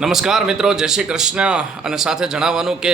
નમસ્કાર મિત્રો, જય શ્રી કૃષ્ણ. અને સાથે જણાવવાનું કે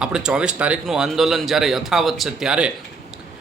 આપણે ચોવીસ તારીખનું આંદોલન જ્યારે યથાવત છે ત્યારે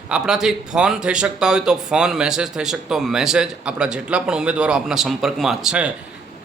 આપણાથી ફોન થઈ શકતા હોય તો ફોન, મેસેજ થઈ શકતો મેસેજ. આપણા જેટલા પણ ઉમેદવારો આપણા સંપર્કમાં છે,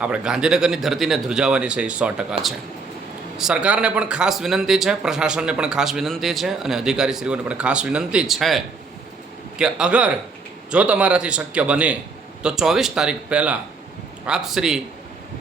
આપણે ગાંધીનગરની ધરતીને ધ્રુજાવવાની છે એ સો ટકા છે. સરકારને પણ ખાસ વિનંતી છે, પ્રશાસનને પણ ખાસ વિનંતી છે, અને અધિકારીશ્રીઓને પણ ખાસ વિનંતી છે કે અગર જો તમારાથી શક્ય બને, તો ચોવીસ તારીખ પહેલાં આપ શ્રી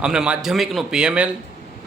અમને માધ્યમિકનું પીએમએલ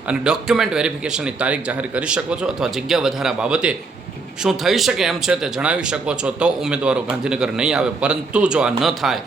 અને ડોક્યુમેન્ટ વેરિફિકેશનની તારીખ જાહેર કરી શકો છો અથવા જગ્યા વધારા બાબતે શું થઈ શકે એમ છે તે જણાવી શકો છો તો ઉમેદવારો ગાંધીનગર નહીં આવે. પરંતુ જો આ ન થાય,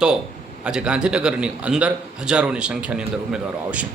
તો આજે ગાંધીનગરની અંદર હજારોની સંખ્યાની અંદર ઉમેદવારો આવશે.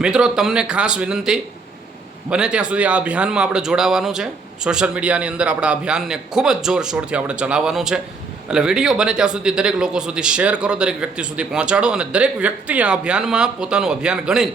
મિત્રો, તમને ખાસ વિનંતી, બને ત્યાં સુધી આ અભિયાનમાં આપણે જોડાવાનું છે. સોશિયલ મીડિયાની અંદર આપણા અભિયાનને ખૂબ જ જોરશોરથી આપણે ચલાવવાનું છે. એટલે વીડિયો બને ત્યાં સુધી દરેક લોકો સુધી શેર કરો, દરેક વ્યક્તિ સુધી પહોંચાડો અને દરેક વ્યક્તિ આ અભિયાનમાં પોતાનું અભિયાન ગણીને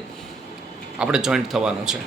આપણે જોઈન્ટ થવાનું છે.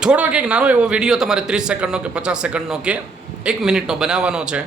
થોડોક એક નાનો એવો વીડિયો તમારે ત્રીસ સેકન્ડનો કે પચાસ સેકન્ડનો કે એક મિનિટનો બનાવવાનો છે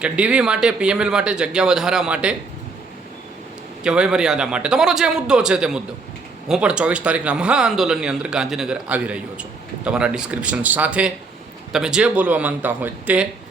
કે ડીવી માટે, પીએમએલ માટે, જગ્યા વધારા માટે કે વયમર્યાદા માટે. તમારો જે મુદ્દો છે તે મુદ્દો. હું પણ ચોવીસ તારીખના મહા આંદોલનની અંદર ગાંધીનગર આવી રહ્યો છું. તમારા ડિસ્ક્રિપ્શન સાથે તમે જે બોલવા માંગતા હોય તે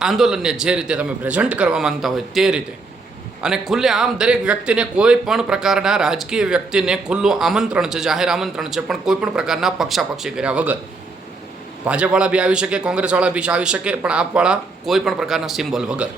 આંદોલનને જે રીતે તમે પ્રેઝન્ટ કરવા માંગતા હોય તે રીતે. અને ખુલ્લે આમ દરેક વ્યક્તિને કોઈ પણ પ્રકારના રાજકીય વ્યક્તિને ખુલ્લું આમંત્રણ છે, જાહેર આમંત્રણ છે, પણ કોઈ પણ પ્રકારના પક્ષાપક્ષી કર્યા વગર. ભાજપવાળા બી આવી શકે, કોંગ્રેસવાળા બી આવી શકે, પણ આપવાળા કોઈ પણ પ્રકારના સિમ્બોલ વગર.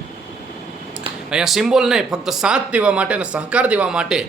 અહીંયા સિમ્બોલ નહીં, ફક્ત સાથ દેવા માટે અને સહકાર દેવા માટે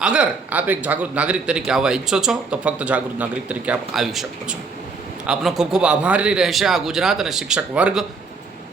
અગર આપ એક જાગૃત નાગરિક તરીકે આવવા ઈચ્છો છો, તો ફક્ત જાગૃત નાગરિક તરીકે આપ આવી શકો છો. આપનો ખૂબ ખૂબ આભારી રહેશે આ ગુજરાત અને શિક્ષક વર્ગ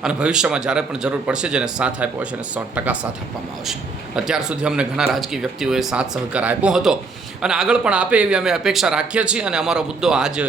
અને ભવિષ્યમાં જ્યારે પણ જરૂર પડશે જેને સાથ આપ્યો હશે અને સો ટકા સાથ આપવામાં આવશે. અત્યાર સુધી અમને ઘણા રાજકીય વ્યક્તિઓએ સાથ સહકાર આપ્યો હતો અને આગળ પણ આપે એવી અમે અપેક્ષા રાખીએ છીએ અને અમારો મુદ્દો આજે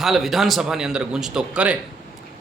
હાલ વિધાનસભાની અંદર ગુંજતો કરે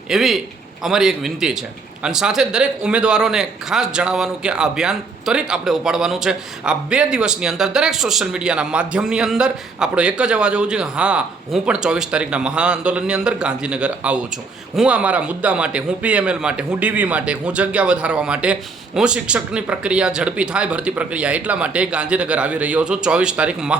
એવી અમારી એક વિનંતી છે. અને સાથે દરેક ઉમેદવારોને ખાસ જણાવવાનું કે આ અભિયાન ત્વરિત આપણે ઉપાડવાનું છે. આ બે દિવસની અંદર દરેક સોશિયલ મીડિયાના માધ્યમની અંદર આપણો એક જ અવાજ હોવું જોઈએ. હા, હું પણ ચોવીસ તારીખના મહા આંદોલનની અંદર ગાંધીનગર આવું છું. હું આ મારા મુદ્દા માટે, હું પીએમએલ માટે, હું ડીવી માટે, હું જગ્યા વધારવા માટે, હું શિક્ષકની પ્રક્રિયા ઝડપી થાય, ભરતી પ્રક્રિયા એટલા માટે ગાંધીનગર આવી રહ્યો છું ચોવીસ તારીખ મહા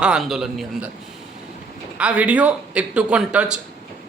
આંદોલનની અંદર. આ વીડિયો એક ટુ કોન ટચ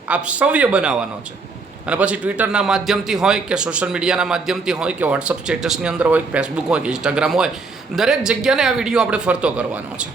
આપ સૌએ બનાવવાનો છે. અને પછી ટ્વિટરના માધ્યમથી હોય કે સોશિયલ મીડિયાના માધ્યમથી હોય કે વોટ્સઅપ સ્ટેટસની અંદર હોય ફેસબુક હોય કે ઇન્સ્ટાગ્રામ હોય, દરેક જગ્યાને આ વીડિયો આપણે ફરતો કરવાનો છે.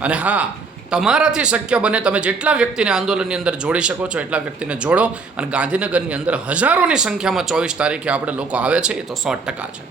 અને હા, તમારાથી શક્ય બને તમે જેટલા વ્યક્તિને આંદોલનની અંદર જોડી શકો છો, એટલા વ્યક્તિને જોડો. અને ગાંધીનગરની અંદર હજારોની સંખ્યામાં ચોવીસ તારીખે આપણે લોકો આવે છે, એ તો સો ટકા છે.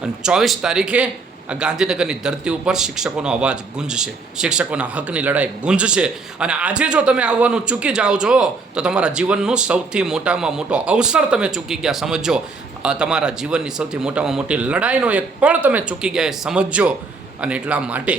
અને ચોવીસ તારીખે આ ગાંધીનગરની ધરતી ઉપર શિક્ષકોનો અવાજ ગુંજશે. શિક્ષકોના હકની લડાઈ ગુંજશે. અને આજે જો તમે આવવાનું ચૂકી જાઓ છો, તો તમારા જીવનનું સૌથી મોટામાં મોટો અવસર તમે ચૂકી ગયા સમજો તમારા જીવનની સૌથી મોટામાં મોટી લડાઈનો એક પણ તમે ચૂકી ગયા એ સમજો અને એટલા માટે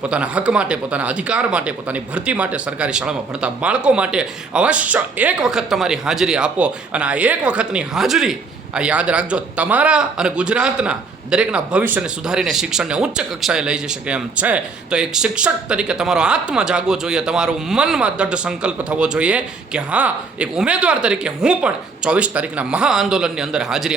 પોતાના હક માટે, પોતાના અધિકાર માટે, પોતાની ભરતી માટે સરકારી શાળામાં ભણતા બાળકો માટે અવશ્ય એક વખત તમારી હાજરી આપો. અને આ એક વખતની હાજરી આ યાદ રાખજો, તમારા અને ગુજરાતના દરેકના ભવિષ્યને સુધારીને શિક્ષણને ઉચ્ચ કક્ષાએ લઈ જઈ શકે એમ છે. તો એક શિક્ષક તરીકે તમારો આત્મા જાગવો જોઈએ, તમારું મનમાં દઢ સંકલ્પ થવો જોઈએ કે હા, એક ઉમેદવાર તરીકે હું પણ ચોવીસ તારીખના મહા આંદોલનની અંદર હાજરી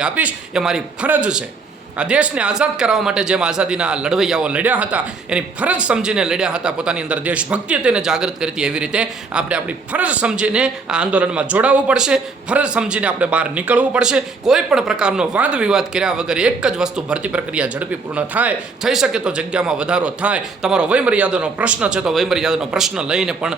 આપીશ. એ મારી ફરજ છે. આ દેશને આઝાદ કરાવવા માટે જેમ આઝાદીના લડવૈયાઓ લડ્યા હતા, એની ફરજ સમજીને લડ્યા હતા, પોતાની અંદર દેશભક્તિ તેને જાગૃત કરી હતી. એવી રીતે આપણે આપણી ફરજ સમજીને આ આંદોલનમાં જોડાવવું પડશે, ફરજ સમજીને આપણે બહાર નીકળવું પડશે. કોઈ પણ પ્રકારનો વાદ વિવાદ કર્યા વગર એક જ વસ્તુ ભરતી પ્રક્રિયા ઝડપી પૂર્ણ થાય, થઈ શકે તો જગ્યામાં વધારો થાય. તમારો વયમર્યાદાનો પ્રશ્ન છે તો વયમર્યાદાનો પ્રશ્ન લઈને પણ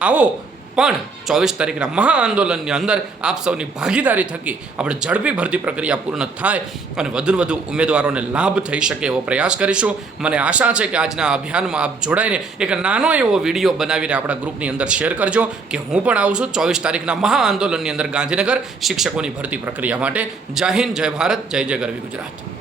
આવો. પણ ચોવીસ તારીખના મહા આંદોલનની અંદર આપ સૌની ભાગીદારી થકી આપણે ઝડપી ભરતી પ્રક્રિયા પૂર્ણ થાય અને વધુ વધુ ઉમેદવારોને લાભ થઈ શકે એવો પ્રયાસ કરીશું. મને આશા છે કે આજના અભિયાનમાં આપ જોડાઈને એક નાનો એવો વીડિયો બનાવીને આપણા ગ્રુપની અંદર શેર કરજો કે હું પણ આવું છું ચોવીસ તારીખના મહા આંદોલનની અંદર ગાંધીનગર શિક્ષકોની ભરતી પ્રક્રિયા માટે. જય હિન્દ, જય ભારત, જય જય ગરવી ગુજરાત.